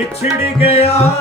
ਵਿਛੜ ਗਿਆ।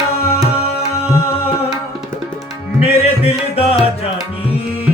ਮੇਰੇ ਦਿਲ ਦਾ ਜਾਨੀ।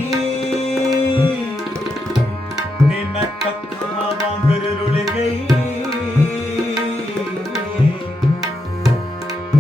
ਤੇ ਮੈਂ ਕੱਖਾਂ ਵਾਂਗਰ ਰੁਲ ਗਈ।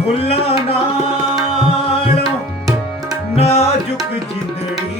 ਫੁੱਲਾਂ ਨਾਲ ਨਾਜੁਕ ਜਿੰਦੜੀ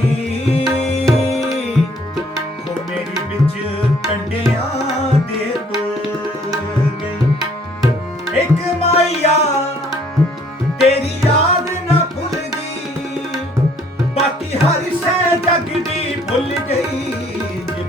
ਹਰ ਦੀ ਭੁੱਲ ਗਈ ਜਿ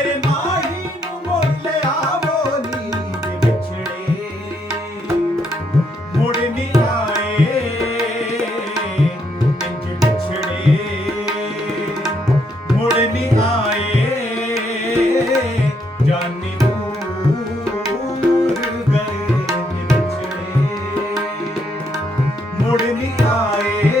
ਮੁੜ ਨਹੀਂ ਆਏ।